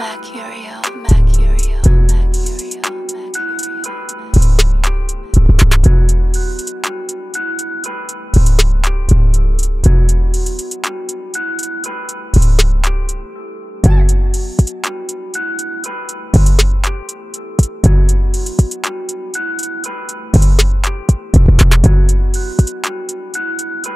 Mercurio, Mercurio.